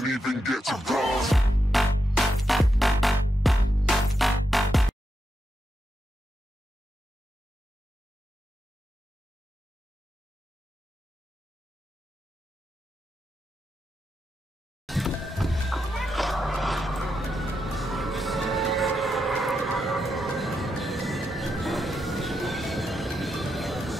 didn't even get to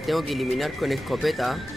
tengo que eliminar con escopeta.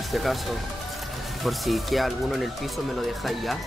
Por si acaso. Por si queda alguno en el piso, me lo dejáis ya.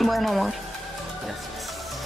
Bueno, amor, Gracias.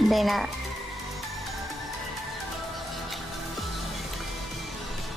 de nada.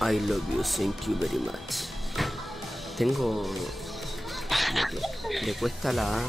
I love you, thank you very much. Tengo. Le, le cuesta la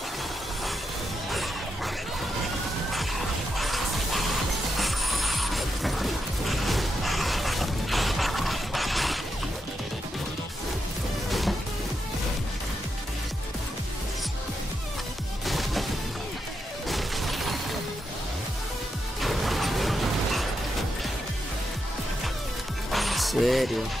A.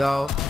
¿En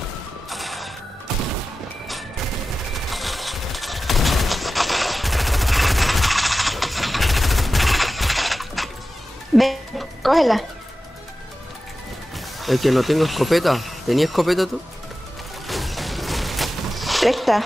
cógela. Es que no tengo escopeta. ¿Tenía escopeta tú? Presta.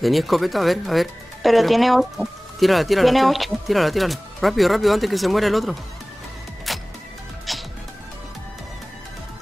¿Tenía escopeta? A ver, a ver. Pero tiene ocho. Tírala, tírala. Tiene tírala, ocho. Tírala, tírala. Rápido, rápido, antes que se muera el otro.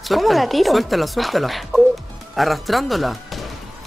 ¿Cómo la tiro? Suéltala, suéltala. Arrastrándola.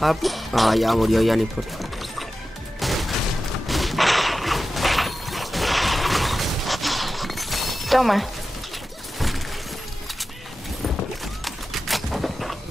Ah, ah, ya murió, ya no importa. Toma.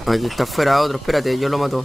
Aquí está fuera otro, espérate, yo lo mato.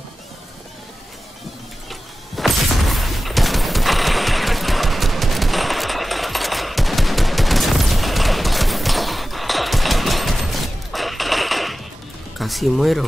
Casi muero.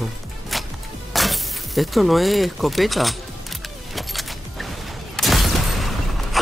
Esto no es escopeta.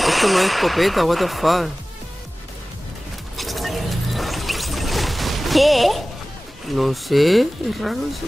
Esto no es escopeta, what the fuck. ¿Qué? No sé, es raro eso.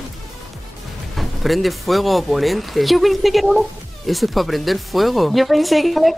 Prende fuego oponente. Yo pensé que era una... Eso es para prender fuego. Yo pensé que era...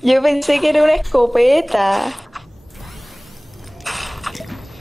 Yo pensé que era una escopeta.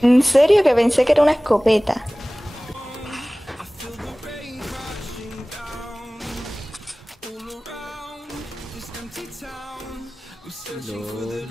En serio que pensé que era una escopeta. No.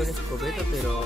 Una escopeta, pero...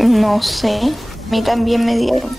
No sé. A mí también me dieron.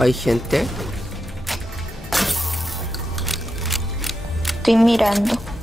Hay gente. Estoy mirando.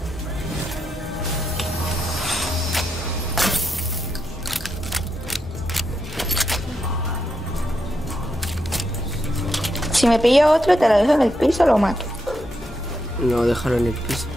Si me pilla otro, te lo dejo en el piso, lo mato. No, déjalo en el piso.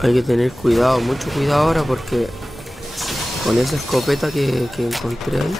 Hay que tener cuidado, mucho cuidado ahora porque con esa escopeta que, que encontré ahí.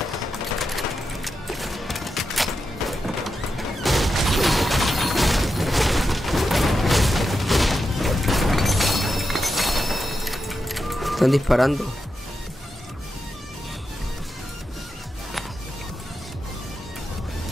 Están disparando.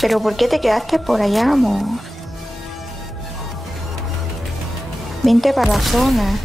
Pero ¿por qué te quedaste por allá, amor? Vente para la zona.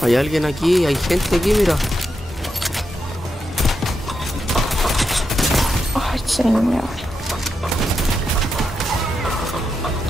Hay alguien aquí, hay gente aquí, mira. Ay, señor.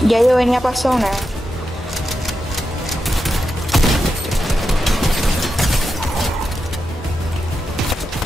Ya yo venía para zona.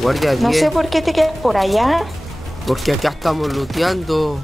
Guardia 10. No sé por qué te quedas por allá. Porque acá estamos looteando.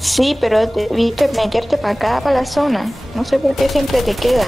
Sí, pero te viste meterte para acá, para la zona. No sé por qué siempre te queda.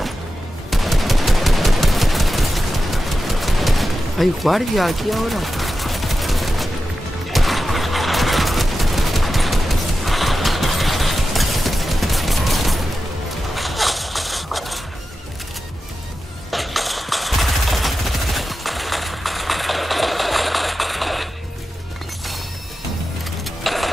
Hay guardia aquí ahora.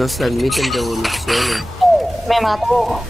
No se admiten devoluciones. Me mató.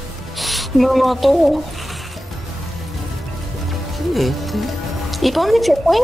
Me mató. ¿Quién es este? ¿Y por dónde se fue?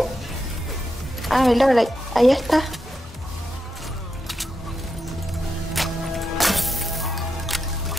Ah, verdad, allá está.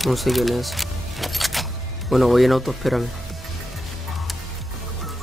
No sé quién es. Bueno, voy en auto, espérame.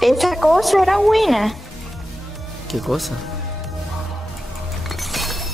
Esa cosa era buena. ¿Qué cosa?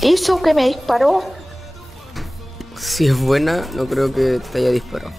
Eso que me disparó. Si es buena, no creo que te haya disparado.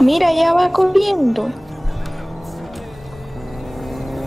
Mira, ya va corriendo.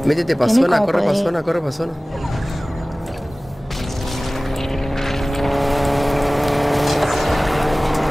Métete pa' zona, corre pa' zona, corre pa' zona.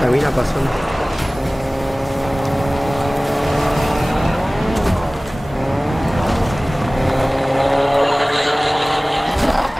Camina pa' zona.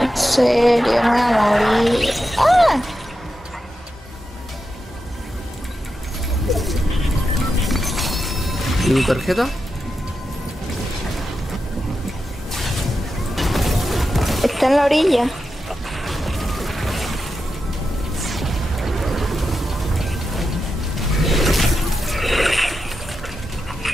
En serio, me voy a morir. ¡Ah! ¿Y tu tarjeta? Está en la orilla.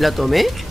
¿La tomé?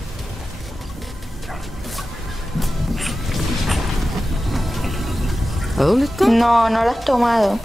¿A dónde está? No, no la has tomado.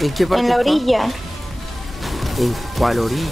¿En qué parte En la está? orilla. ¿En cuál orilla?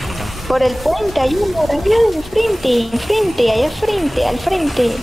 Por el puente, hay uno, allá enfrente, enfrente, allá frente, al frente.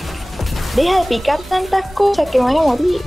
Deja de picar tantas cosas que me voy a morir.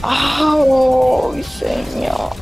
¡Ay, señor!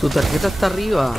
Tu tarjeta está arriba.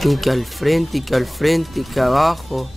Que al frente, y que al frente, y que abajo.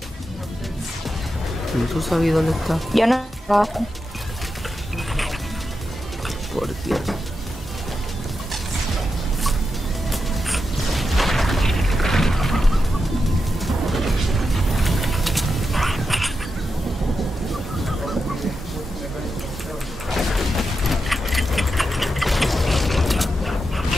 ¿Y ¿Tú sabes dónde está? Yo no. Por Dios.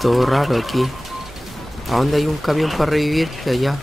Todo raro aquí. ¿A dónde hay un camión para revivirte allá?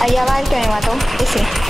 Allá va el que me mató, ese.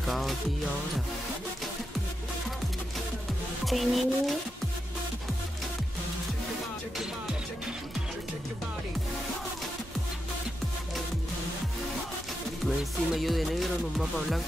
Complicado aquí ahora. Sí. Más encima yo de negro en un mapa blanco.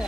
Qué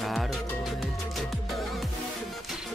raro todo esto.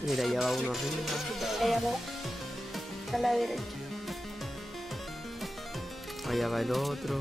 Mira, ya va uno arriba. Allá va. A la derecha. Allá va el otro.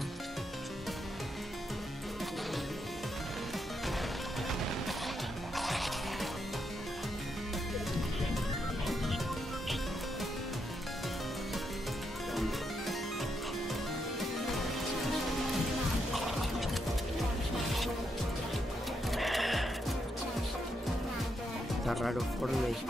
Está raro Fortnite.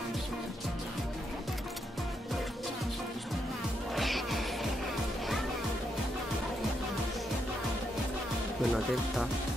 Bueno, atenta.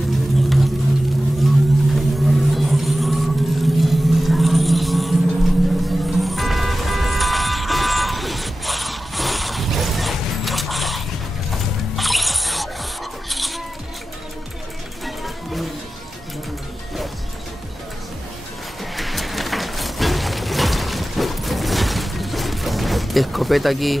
Escopeta aquí.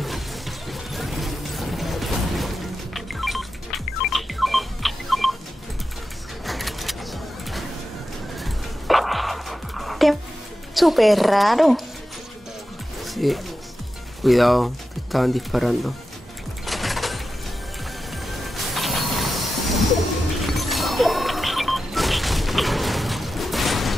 Te- Súper raro. Sí. Cuidado, te estaban disparando.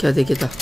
Quédate quieta.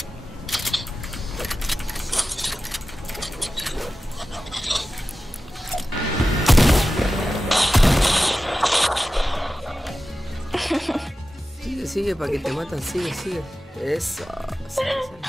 Sigue, sigue, para que te matan, sigue, sigue. Eso. sigue, sigue.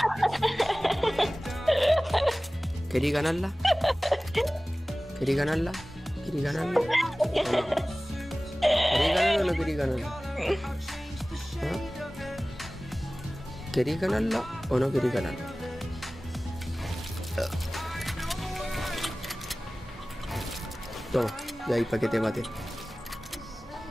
¿Querí ganarla? ¿Querí ganarla? ¿Querí ganarla? ¿Querí ganarla o no querí ganarla? ¿Ah? ¿Querí ganarla o no querí ganarla? Toma, y ahí para que te mate.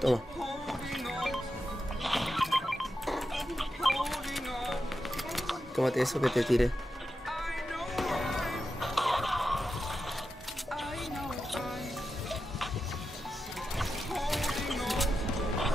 Toma. Tómate eso que te tiré.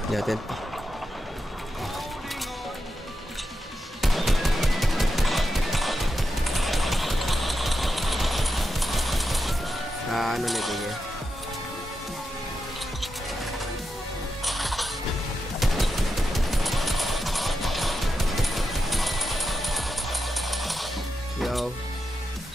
Ya atenta. Ah, no le pegué. Cuidado.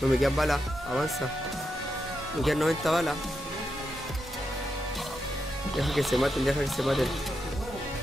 No me quedan balas. Avanza. Me quedan 90 balas. Deja que se maten, deja que se maten.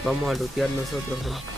Vamos a lootear nosotros. ven.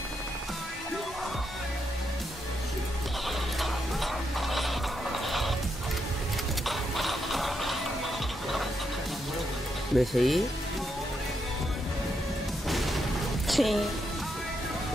¿Me seguí? Sí.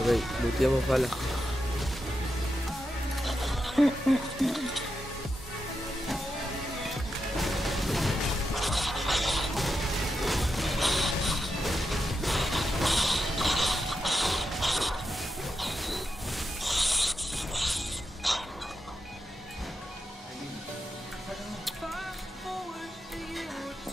Ok, looteamos balas.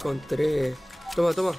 encontré. Toma, toma.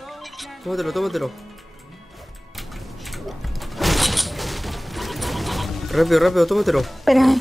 Tómatelo, tómatelo. Rápido, rápido, tómatelo. Espera.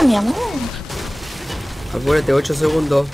Ah, mi amor. Apúrate, 8 segundos.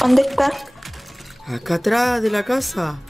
¿Dónde está? Acá atrás de la casa.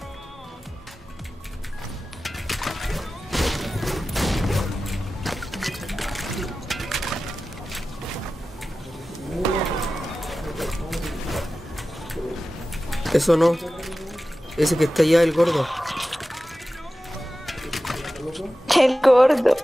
Eso no. Ese que está allá, el gordo. El gordo.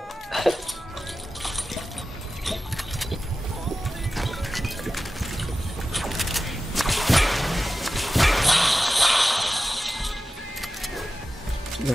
Ya,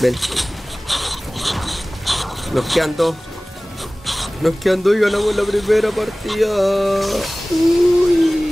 ven. Nos quedan dos. Nos quedan dos y ganamos la primera partida. Uy.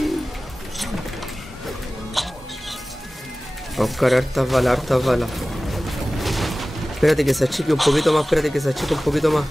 A buscar hartas balas, hartas balas. Espérate que se achique un poquito más, espérate que se achique un poquito más.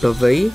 ¿Los veis?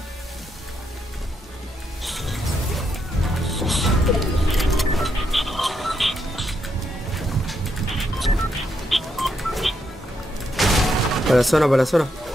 Para la zona, para la zona.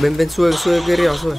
Ven, ven, sube, sube aquí arriba, sube.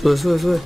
Sube, sube, sube.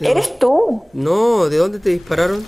Eres tú. No, ¿de dónde te dispararon?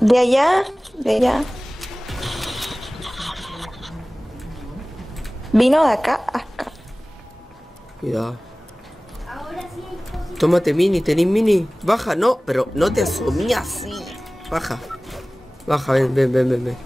De allá, de allá. Vino de acá a acá. Cuidado. Tómate mini, tenés mini. Baja, no, pero no te asomí así. Baja. Baja, ven, ven, ven, ven, ven.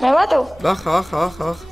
Me mato. Baja, baja, baja, baja.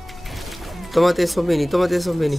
Tómate esos mini, tómate esos mini.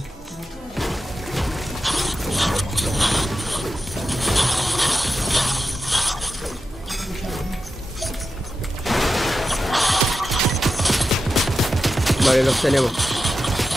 Vale, los tenemos.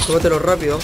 Tómatelo rápido.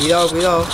Cuidado, cuidado.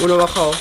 Uno bajado.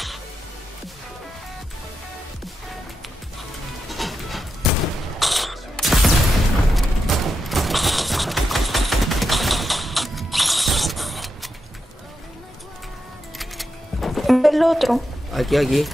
El otro. Aquí, aquí.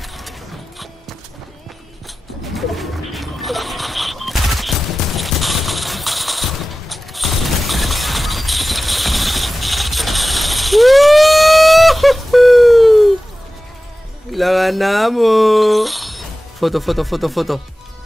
La ganamos. Foto, foto, foto, foto.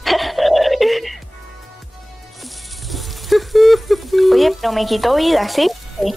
Oye, pero me quitó vida, ¿sí?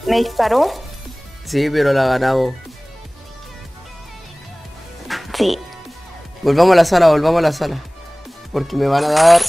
Me disparó. Sí, pero la ganamos. Sí. Volvamos a la sala, volvamos a la sala. Porque me van a dar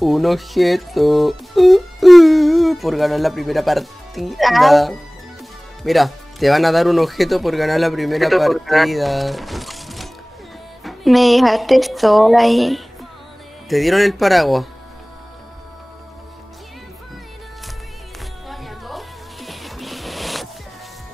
un objeto uh, uh, por ganar la primera partida. Mira, te van a dar un objeto por ganar la primera partida. Me dejaste sola ahí. Te dieron el paraguas.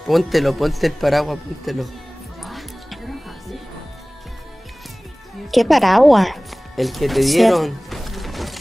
Póntelo, ponte el paraguas, póntelo. ¿Qué paraguas? El que te dieron.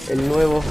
El nuevo.